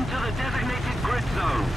the designated grid zone.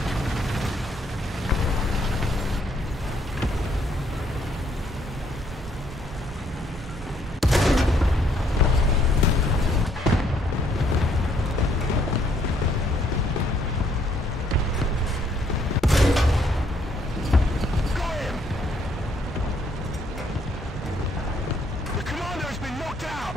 Out!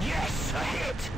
Yes, a hit!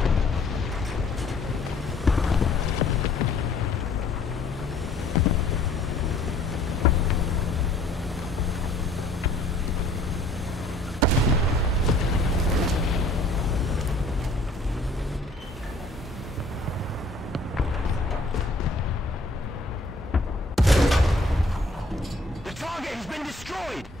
The target has been destroyed!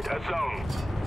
entered a zone.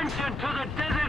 Attention to the desert.